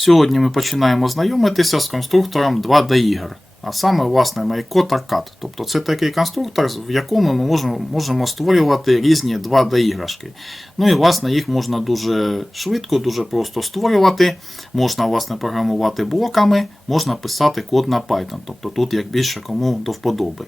Сьогодні ми починаємо знайомитися з конструктором 2D ігор, а саме власне MyCode Arcade. Тобто це такий конструктор, в якому ми можемо, можемо створювати різні 2D іграшки. Ну і власне їх можна дуже швидко, дуже просто створювати. Можна власне програмувати блоками, можна писати код на Python. Тобто тут як більше кому до вподоби.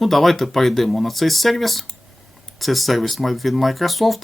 Ну, давайте перейдемо на цей сервіс. Це сервіс від Microsoft.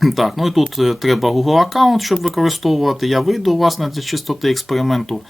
Так, ну і тут е, треба Google аккаунт, щоб використовувати. Я вийду, власне, для чистоти експерименту.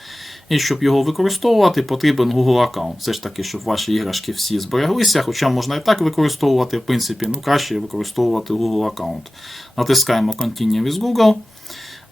І щоб його використовувати, потрібен Google аккаунт. Все ж таки, щоб ваші іграшки всі збереглися. Хоча можна і так використовувати, в принципі, ну краще використовувати Google аккаунт. Натискаємо Continue with Google.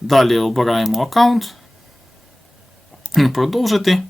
Далі обираємо аккаунт. Продовжити.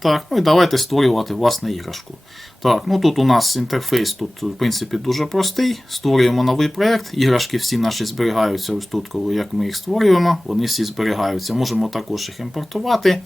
Так, ну і давайте створювати власне іграшку. Так, ну тут у нас інтерфейс тут, в принципі, дуже простий. Створюємо новий проєкт. Іграшки всі наші зберігаються ось тут, коли як ми їх створюємо, вони всі зберігаються. Можемо також їх імпортувати.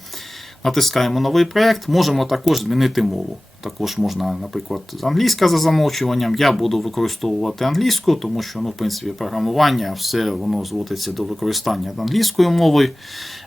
Натискаємо новий проєкт, можемо також змінити мову. Також можна, наприклад, англійська за замовчуванням. Я буду використовувати англійську, тому що, ну, в принципі, програмування все воно зводиться до використання англійської мови.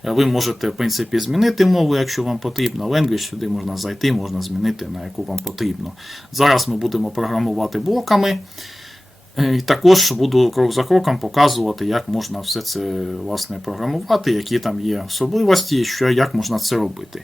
Ви можете, в принципі, змінити мову, якщо вам потрібно. Language сюди можна зайти, можна змінити, на яку вам потрібно. Зараз ми будемо програмувати блоками. Е, І також буду крок за кроком показувати, як можна все це власне програмувати, які там є особливості, що як можна це робити.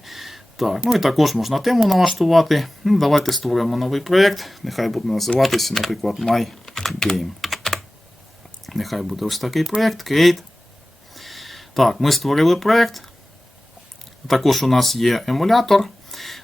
Так, ну і також можна тему налаштувати. Ну, Давайте створимо новий проєкт. Нехай буде називатися, наприклад, My Game. Нехай буде ось такий проєкт. Create. Так, ми створили проєкт. Також у нас є емулятор.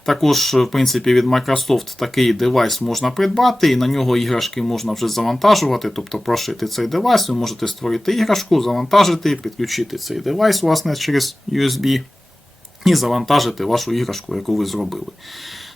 Також, в принципі, від Microsoft такий девайс можна придбати, і на нього іграшки можна вже завантажувати, тобто прошити цей девайс, ви можете створити іграшку, завантажити, підключити цей девайс власне, через USB і завантажити вашу іграшку, яку ви зробили.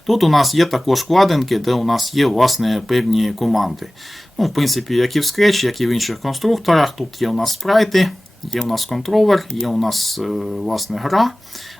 Тут у нас є також вкладинки, де у нас є власне, певні команди. Ну, В принципі, як і в Scratch, як і в інших конструкторах. Тут є у нас спрайти, є у нас контролер, є у нас е, власне, гра,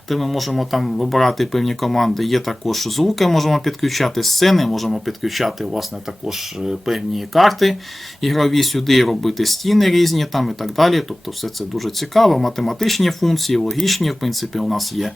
де ми можемо там вибирати певні команди. Є також звуки, можемо підключати сцени, можемо підключати власне, також е, певні карти ігрові сюди, робити стіни різні там і так далі. Тобто все це дуже цікаво. Математичні функції, логічні, в принципі, у нас є.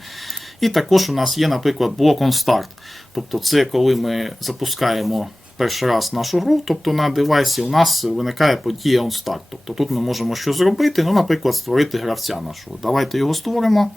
І також у нас є, наприклад, блок on start. Тобто, це коли ми запускаємо перший раз нашу гру, тобто на девайсі у нас виникає подія on start. Тобто тут ми можемо що зробити, ну, наприклад, створити гравця нашого. Давайте його створимо.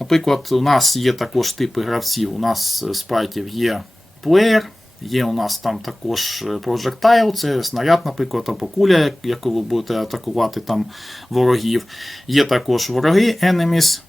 Наприклад, у нас є також типи гравців. У нас спрайтів є player, є у нас там також projectile, це снаряд, наприклад, або куля, яку ви будете атакувати там ворогів. Є також вороги enemies,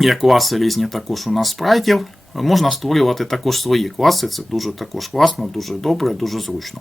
Є класи різні також у нас спрайтів. Можна створювати також свої класи, це дуже також класно, дуже добре, дуже зручно.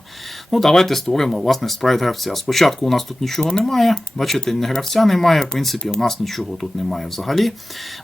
Ну, Давайте створимо власне спрайт гравця. Спочатку у нас тут нічого немає. Бачите, не гравця немає, в принципі, у нас нічого тут немає взагалі.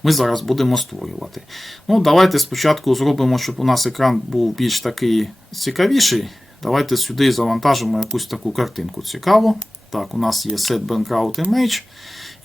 Ми зараз будемо створювати. Ну, Давайте спочатку зробимо, щоб у нас екран був більш такий цікавіший. Давайте сюди завантажимо якусь таку картинку цікаву. Так, у нас є set background image.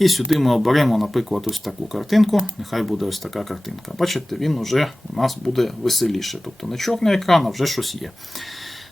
І сюди ми оберемо, наприклад, ось таку картинку. Нехай буде ось така картинка. Бачите, він вже у нас буде веселіше. Тобто не чорний екран, а вже щось є.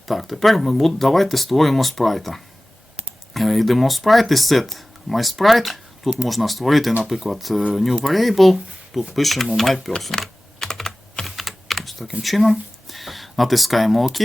Так, тепер ми буд... давайте створимо спрайта. Е, Йдемо в спрайти, set MySprite. Тут можна створити, наприклад, е, new variable. Тут пишемо MyPerson. Ось таким чином. Натискаємо ОК.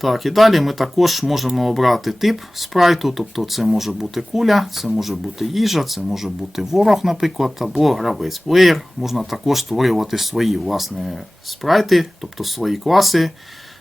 Так, і далі ми також можемо обрати тип спрайту, тобто це може бути куля, це може бути їжа, це може бути ворог, наприклад, або гравець плеєр. Можна також створювати свої власне спрайти, тобто свої класи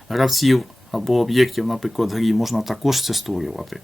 гравців або об'єктів, наприклад, грі, можна також це створювати.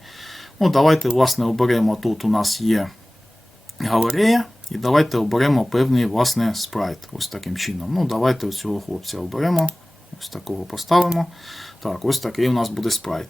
Ну, Давайте власне, оберемо тут у нас є галерея, і давайте оберемо певний власне спрайт. Ось таким чином. Ну, Давайте цього хлопця оберемо. Ось такого поставимо. Так, ось такий у нас буде спрайт.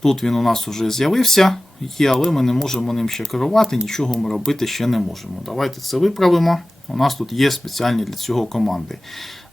Тут він у нас вже з'явився, є, але ми не можемо ним ще керувати, нічого ми робити ще не можемо. Давайте це виправимо. У нас тут є спеціальні для цього команди.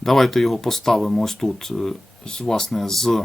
Давайте його поставимо ось тут, е, власне, з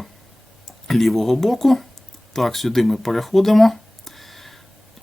лівого боку. Так, сюди ми переходимо.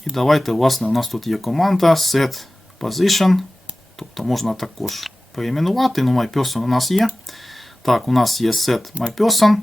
І давайте, власне, у нас тут є команда set position. Тобто можна також перейменувати. Ну, MyPerson у нас є. Так, у нас є set MyPerson.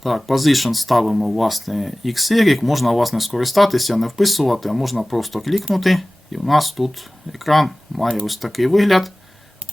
Так, position ставимо власне XY. Можна власне скористатися, не вписувати, а можна просто клікнути, І у нас тут екран має ось такий вигляд,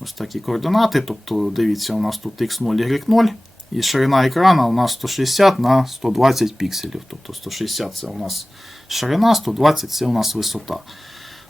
ось такі координати. Тобто, дивіться, у нас тут x0, y0. І ширина екрана у нас 160 на 120 пікселів. Тобто 160 це у нас ширина, 120 це у нас висота.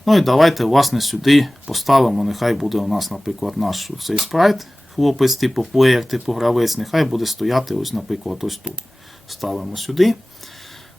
Ну і давайте, власне, сюди поставимо. Нехай буде у нас, наприклад, наш цей спрайт, хлопець, типу плеєр, типу гравець, нехай буде стояти, ось, наприклад, ось тут. Ставимо сюди.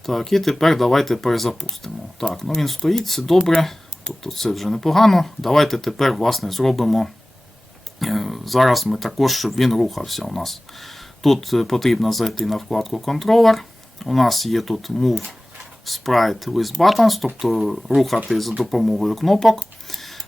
Так, і тепер давайте перезапустимо. Так, ну він стоїть, це добре. Тобто це вже непогано. Давайте тепер, власне, зробимо. е, Зараз ми також, щоб він рухався у нас. Тут е, потрібно зайти на вкладку Controller. У нас є тут Move Sprite with Buttons, тобто рухати за допомогою кнопок.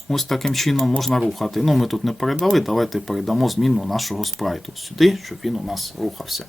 Ось таким чином можна рухати. Ну, ми тут не передали, давайте передамо зміну нашого спрайту сюди, щоб він у нас рухався.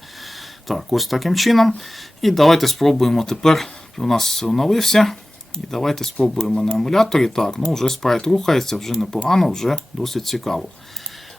Так, ось таким чином. І давайте спробуємо тепер. У нас оновився. І давайте спробуємо на емуляторі. Так, ну вже спрайт рухається, вже непогано, вже досить цікаво.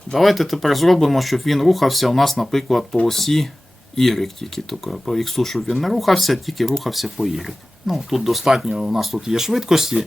Давайте тепер зробимо, щоб він рухався у нас, наприклад, по осі Y тільки. Тільки по X, щоб він не рухався, тільки рухався по Y. Ну, Тут достатньо, у нас тут є швидкості.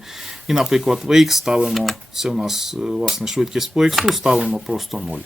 І, наприклад, в X ставимо, це у нас е, власне, швидкість по X, ставимо просто 0.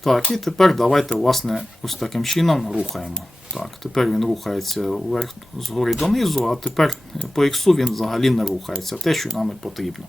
Так, і тепер давайте власне, ось таким чином рухаємо. Так, тепер він рухається вверх згори донизу, а тепер по X він взагалі не рухається, те, що нам і потрібно.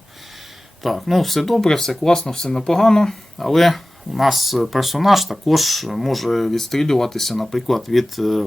Так, ну все добре, все класно, все непогано, але у нас персонаж також може відстрілюватися, наприклад, від е,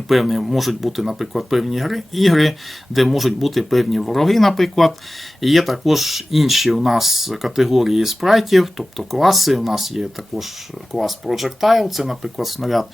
певні, можуть бути, наприклад, певні гри, ігри, де можуть бути певні вороги, наприклад. Є також інші у нас категорії спрайтів, тобто класи. У нас є також клас Projectile, це, наприклад, снаряд.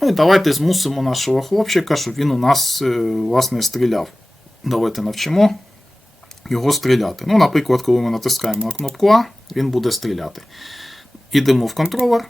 Ну і давайте змусимо нашого хлопчика, щоб він у нас е, власне стріляв. Давайте навчимо його стріляти. Ну, наприклад, коли ми натискаємо на кнопку А, він буде стріляти. Ідемо в контролер.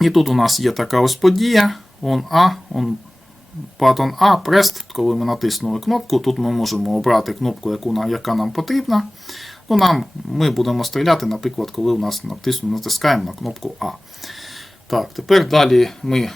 І тут у нас є така ось подія. On A, on button A, pressed. Коли ми натиснули кнопку, тут ми можемо обрати кнопку, яку, яка нам потрібна. Ну, нам, Ми будемо стріляти, наприклад, коли у нас натисну, натискаємо на кнопку А. Так, тепер далі ми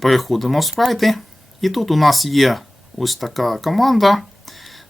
переходимо в спрайти. І тут у нас є ось така команда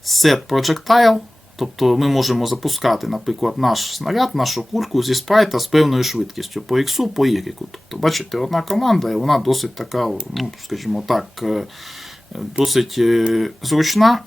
set projectile. Тобто ми можемо запускати, наприклад, наш снаряд, нашу кульку зі спрайта з певною швидкістю по X, по Y. Тобто, бачите, одна команда, і вона досить така, ну, скажімо так, е, досить е, зручна.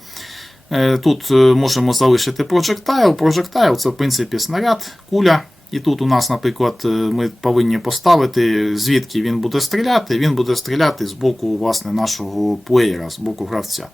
Е, Тут можемо залишити projectile. Projectile це, в принципі, снаряд, куля. І тут у нас, наприклад, е, ми повинні поставити, звідки він буде стріляти. Він буде стріляти з боку власне, нашого плеєра, з боку гравця.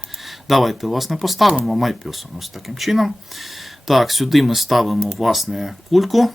Давайте власне, поставимо MyPerson ось таким чином. Так, сюди ми ставимо власне, кульку.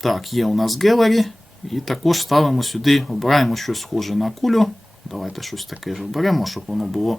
Так, є у нас Gallery. І також ставимо сюди, обираємо щось схоже на кулю. Давайте щось таке ж оберемо, щоб воно було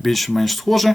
більш-менш схоже.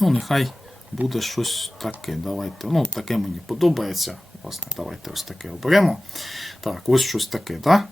Ну, нехай буде щось таке. Давайте. Ну, таке мені подобається. Власне, давайте ось таке оберемо. Так, ось щось таке. Да?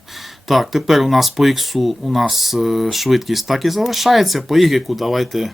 Так, тепер у нас по X у нас е, швидкість так і залишається. По Y давайте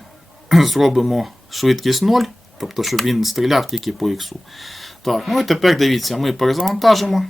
зробимо швидкість 0, тобто, щоб він стріляв тільки по X. Так, ну і тепер дивіться, ми перезавантажимо.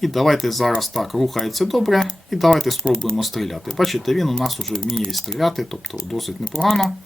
І давайте зараз так рухається добре. І давайте спробуємо стріляти. Бачите, він у нас вже вміє стріляти, тобто досить непогано.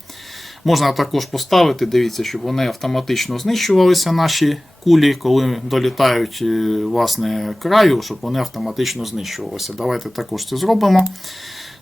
Можна також поставити, дивіться, щоб вони автоматично знищувалися, наші кулі, коли долітають е, власне, краю, щоб вони автоматично знищувалися. Давайте також це зробимо.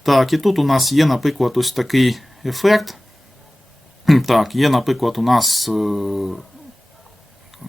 Так, і тут у нас є, наприклад, ось такий ефект. Так, є, наприклад, у нас. е,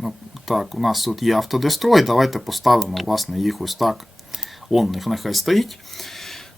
ну, Так, у нас тут є автодестрой. Давайте поставимо власне, їх ось так. Он них нехай стоїть.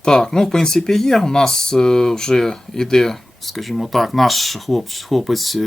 Так, ну, в принципі, є. У нас е, вже йде, скажімо так, наш хлопець, хлопець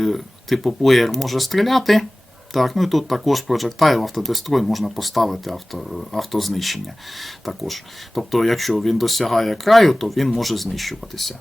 типу плеєр може стріляти. Так, ну і тут також Projectile, автодестрой можна поставити авто, автознищення. Також. Тобто, якщо він досягає краю, то він може знищуватися.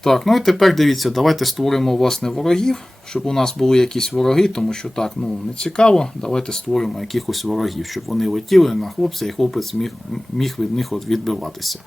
Так, ну і тепер дивіться, давайте створимо власне ворогів, щоб у нас були якісь вороги, тому що так, ну не цікаво. Давайте створимо якихось ворогів, щоб вони летіли на хлопця, і хлопець міг, міг від них от відбиватися.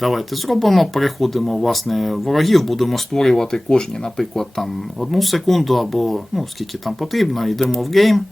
Давайте зробимо, переходимо власне ворогів, будемо створювати кожні, наприклад, там одну секунду або ну, скільки там потрібно, йдемо в гейм.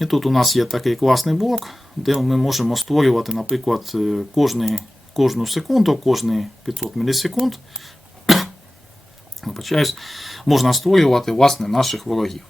І тут у нас є такий класний блок, де ми можемо створювати, наприклад, е, кожний, кожну секунду, кожні 500 мілісекунд. Вибачаюсь, можна створювати власне наших ворогів.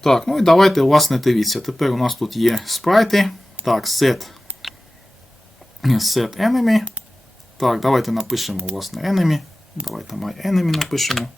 Так, ну і давайте, власне, дивіться. Тепер у нас тут є спрайти. Так, set, set enemy. Так, давайте напишемо, власне, enemy. Давайте my enemy напишемо.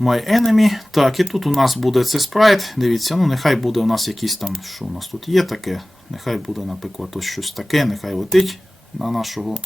My enemy. Так, і тут у нас буде це спрайт. Дивіться, ну нехай буде у нас якийсь там, що у нас тут є таке. Нехай буде, наприклад, ось щось таке, нехай летить на нашого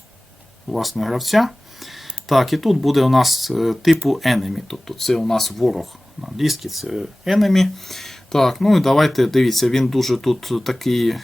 власне гравця. Так, і тут буде у нас е, типу enemy. Тобто це у нас ворог. На англійській це enemy. Так, ну і давайте дивіться, він дуже тут такий,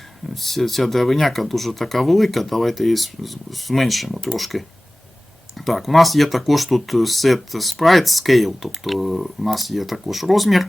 ця- деревиняка дуже така велика. Давайте її зменшимо трошки. Так, у нас є також тут set sprite scale, тобто у нас є також розмір,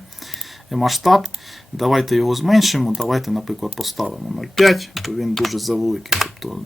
масштаб. Давайте його зменшимо. Давайте, наприклад, поставимо 0,5, то він дуже завеликий, тобто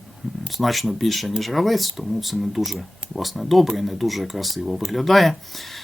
значно більше, ніж гравець, тому це не дуже власне, добре, не дуже красиво виглядає.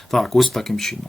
Так, ось таким чином.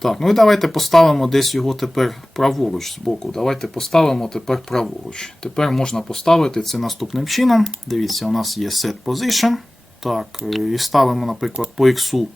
Так, ну і давайте поставимо десь його тепер праворуч з боку. Давайте поставимо тепер праворуч. Тепер можна поставити це наступним чином. Дивіться, у нас є set position. Так, е, і ставимо, наприклад, по X.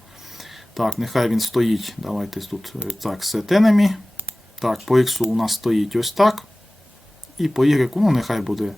Так, нехай він стоїть. Давайте тут е, так, set enemy. Так, по X у нас стоїть ось так. І по Y, ну нехай буде.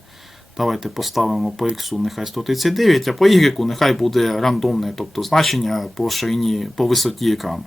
Давайте поставимо по X нехай 139, а по Y нехай буде рандомне, тобто значення по ширині, по висоті екрану.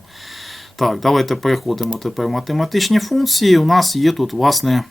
Так, давайте переходимо тепер в математичні функції. У нас є тут, власне,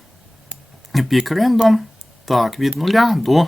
пік random. Так, від 0 до.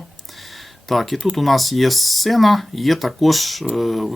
Так, і тут у нас є сцена, є також е,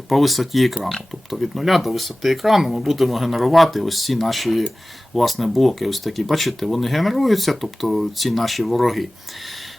по висоті екрану. Тобто від 0 до висоти екрану ми будемо генерувати ось ці наші власне, блоки. Ось такі, бачите, вони генеруються, тобто ці наші вороги.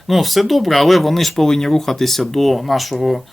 Ну, все добре, але вони ж повинні рухатися до нашого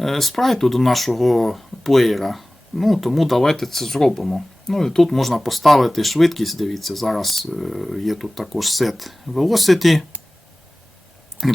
е, спрайту, до нашого плеєра. Ну, тому давайте це зробимо. Ну і тут можна поставити швидкість. Дивіться, зараз е, є тут також set velocity.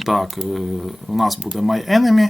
Так, е, у нас буде my enemy,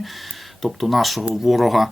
тобто нашого ворога.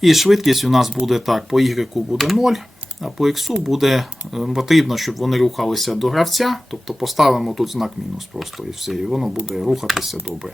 І швидкість у нас буде так, по Y буде 0, а по X буде е, потрібно, щоб вони рухалися до гравця. Тобто поставимо тут знак мінус просто і все. І воно буде рухатися добре.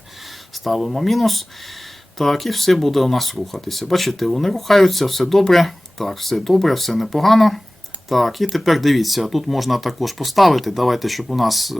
Ставимо мінус. Так, і все буде у нас рухатися. Бачите, вони рухаються, все добре. Так, все добре, все непогано. Так, і тепер дивіться, тут можна також поставити. Давайте, щоб у нас е,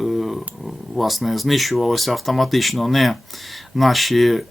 власне, знищувалося автоматично не наші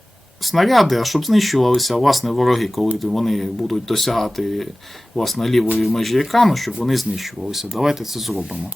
снаряди, а щоб знищувалися власне, вороги, коли вони будуть досягати власне, лівої межі екрану, щоб вони знищувалися. Давайте це зробимо.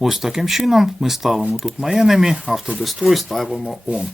Ось таким чином ми ставимо тут My автодестрой ставимо On.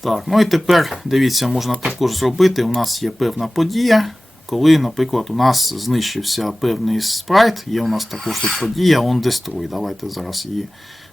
Так, ну і тепер дивіться, можна також зробити. У нас є певна подія. Коли, наприклад, у нас знищився певний спрайт, є у нас також тут подія on destroy. Давайте зараз її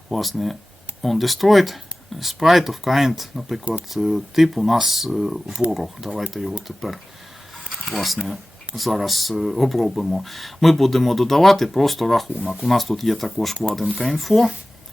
власне on destroyed. Sprite of kind, наприклад, е, тип у нас е, ворог. Давайте його тепер власне, зараз е, обробимо. Ми будемо додавати просто рахунок. У нас тут є також вкладинка info.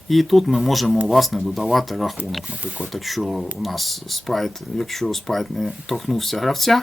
І тут ми можемо власне додавати рахунок. Наприклад, якщо у нас спрайт, якщо спрайт не торкнувся гравця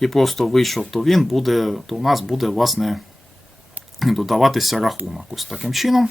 і просто вийшов, то він буде, то у нас буде власне додаватися рахунок. Ось таким чином.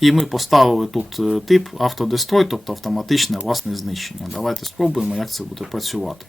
І ми поставили тут е, тип автодестрой, тобто автоматичне власне знищення. Давайте спробуємо, як це буде працювати.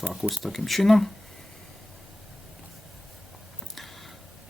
Так, ось таким чином.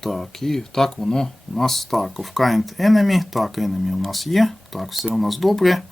Так, і так воно у нас так, of kind enemy. Так, enemy у нас є. Так, все у нас добре.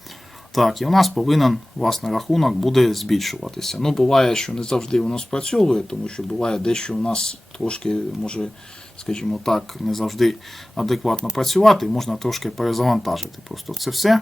Так, і у нас повинен власне рахунок буде збільшуватися. Ну, буває, що не завжди воно спрацьовує, тому що буває дещо у нас трошки може, скажімо так, не завжди адекватно працювати, можна трошки перезавантажити просто це все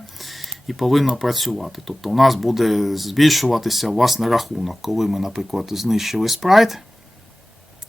і повинно працювати. Тобто у нас буде збільшуватися власне рахунок, коли ми, наприклад, знищили спрайт.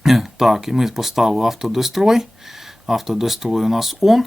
Так, і ми поставили автодестрой. Автодестрой у нас on.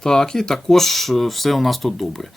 Так, і також е, все у нас тут добре.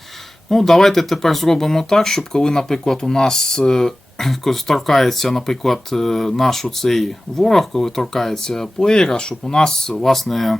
Ну, давайте тепер зробимо так, щоб коли, наприклад, у нас е, торкається, наприклад, е, наш цей ворог, коли торкається плеєра, щоб у нас, власне,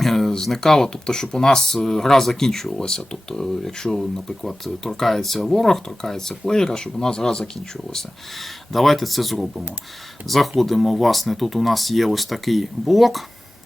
е, зникало, тобто, щоб у нас гра закінчувалася. Тобто, якщо, наприклад, торкається ворог, торкається плеєра, щоб у нас гра закінчувалася. Давайте це зробимо. Заходимо, власне, тут у нас є ось такий блок.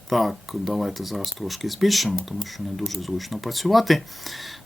Так, давайте зараз трошки збільшимо, тому що не дуже зручно працювати.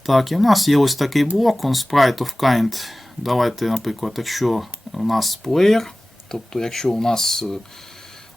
Так, і в нас є ось такий блок, on sprite of kind. Давайте, наприклад, якщо у нас player, тобто, якщо у нас е,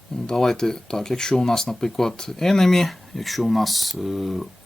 Давайте так, якщо у нас, наприклад, enemy, якщо у нас е,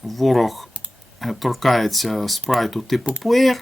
ворог торкається спрайту типу player,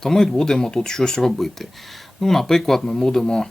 то ми будемо тут щось робити. Ну, наприклад, ми будемо.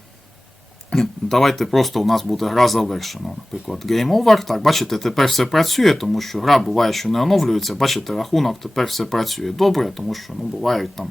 Давайте просто у нас буде гра завершена. Наприклад, Game Over. Так, бачите, тепер все працює, тому що гра буває, що не оновлюється. Бачите, рахунок тепер все працює добре, тому що ну, бувають там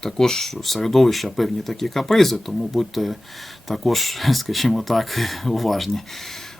також середовища певні такі капризи, тому будьте також, скажімо так, уважні.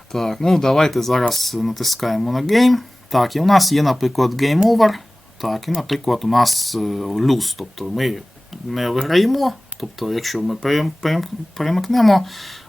Так, ну давайте зараз натискаємо на Game. Так, і у нас є, наприклад, Game Over. Так, і, наприклад, у нас е, тобто ми не виграємо. Тобто, якщо ми перем- перем- перемикнемо,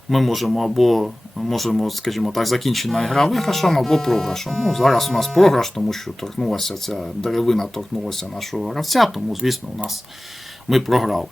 ми можемо або можемо, скажімо так, закінчена гра виграшем, або програшем. Ну, зараз у нас програш, тому що торкнулася ця деревина, торкнулася нашого гравця, тому, звісно, у нас ми програли.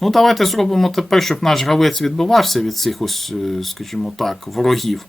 Ну, давайте зробимо тепер, щоб наш гравець відбивався від цих ось, е, скажімо так, ворогів.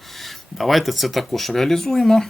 Давайте це також реалізуємо.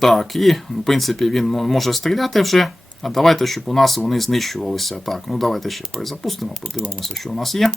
Так, і в принципі він може стріляти вже. А давайте, щоб у нас вони знищувалися. Так, ну давайте ще перезапустимо, подивимося, що у нас є.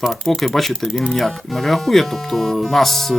Так, поки бачите, він ніяк не реагує. Тобто у нас е,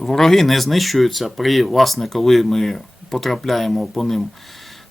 вороги не знищуються при, власне, коли ми потрапляємо по ним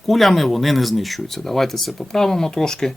кулями, вони не знищуються. Давайте це поправимо трошки.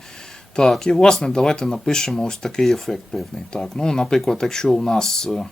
Так, і власне давайте напишемо ось такий ефект певний. Так, ну, наприклад, якщо у нас. е,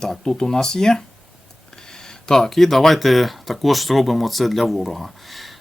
Так, тут у нас є. Так, і давайте також зробимо це для ворога.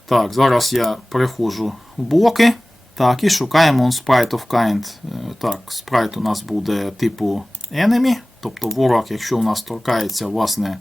Так, зараз я переходжу в блоки. Так, і шукаємо sprite of kind. Е, Так, спрайт у нас буде типу enemy, тобто ворог, якщо у нас торкається власне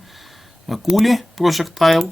кулі projectile,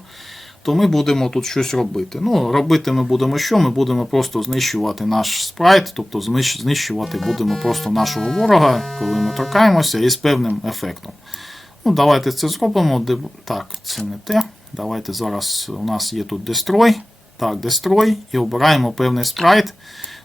то ми будемо тут щось робити. Ну, робити ми будемо що? Ми будемо просто знищувати наш спрайт, тобто знищувати будемо просто нашого ворога, коли ми торкаємося, і з певним ефектом. Ну, давайте це зробимо. Так, це не те. Давайте зараз у нас є тут Destroy. Так, Destroy. І обираємо певний спрайт.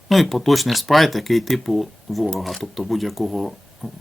Ну і поточний спрайт, який типу ворога. Тобто будь-якого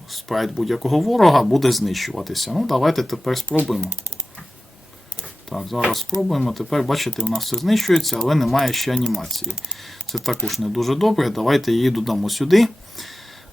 спрайт будь-якого ворога буде знищуватися. Ну, давайте тепер спробуємо. Так, зараз спробуємо. Тепер, бачите, у нас все знищується, але немає ще анімації. Це також не дуже добре. Давайте її додамо сюди.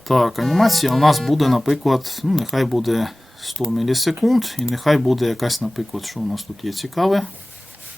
Так, анімація у нас буде, наприклад, ну, нехай буде 100 мілісекунд, і нехай буде якась, наприклад, що у нас тут є цікаве.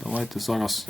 Давайте зараз.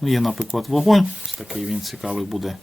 Ну, є, наприклад, вогонь. Ось такий він цікавий буде.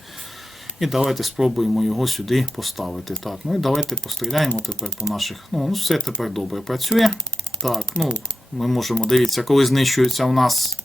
І давайте спробуємо його сюди поставити. Так, ну і давайте постріляємо тепер по наших. Ну, ну все тепер добре працює. Так, ну, ми можемо дивіться, коли знищується у нас.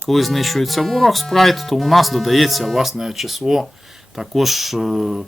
Коли знищується ворог спрайт, то у нас додається власне число також. Е-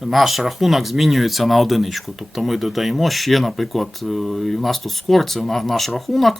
наш рахунок змінюється на одиничку. Тобто ми додаємо ще, наприклад, е, у нас тут скор, це наш рахунок.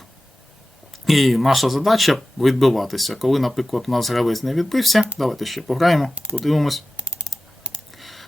І наша задача відбиватися. Коли, наприклад, у нас гравець не відбився, давайте ще пограємо, подивимось.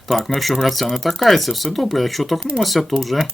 Так, ну якщо гравця не торкається, все добре. Якщо торкнулося, то вже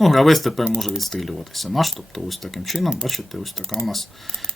ну, гравець тепер може відстрілюватися. Наш, тобто ось таким чином, бачите, ось така у нас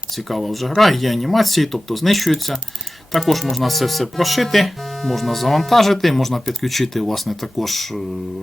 цікава вже гра, є анімації, тобто знищуються. Також можна це все прошити, можна завантажити, можна підключити власне, також е,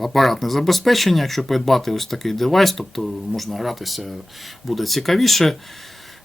апаратне забезпечення, якщо придбати ось такий девайс, тобто можна гратися буде цікавіше.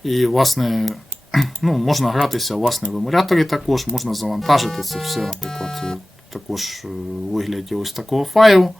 І, власне, ну, можна гратися власне, в емуляторі також, можна завантажити це все, наприклад, також е, у вигляді ось такого файлу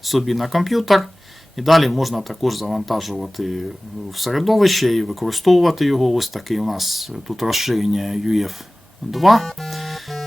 собі на комп'ютер. І далі можна також завантажувати в середовище і використовувати його. Ось такий у нас тут розширення UF2.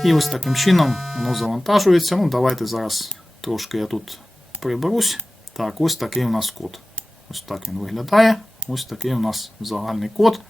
І ось таким чином воно завантажується. Ну, Давайте зараз трошки я тут приберусь. Так, ось такий у нас код. Ось так він виглядає. Ось такий у нас загальний код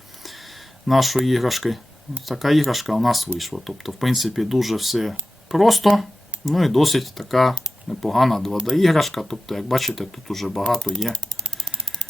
нашої іграшки. Ось така іграшка у нас вийшла. Тобто, в принципі, дуже все просто. Ну і досить така непогана 2D-іграшка. Тобто, як бачите, тут уже багато є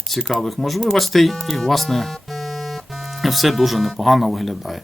цікавих можливостей. І, власне, все дуже непогано виглядає.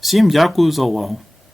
Всім дякую за увагу.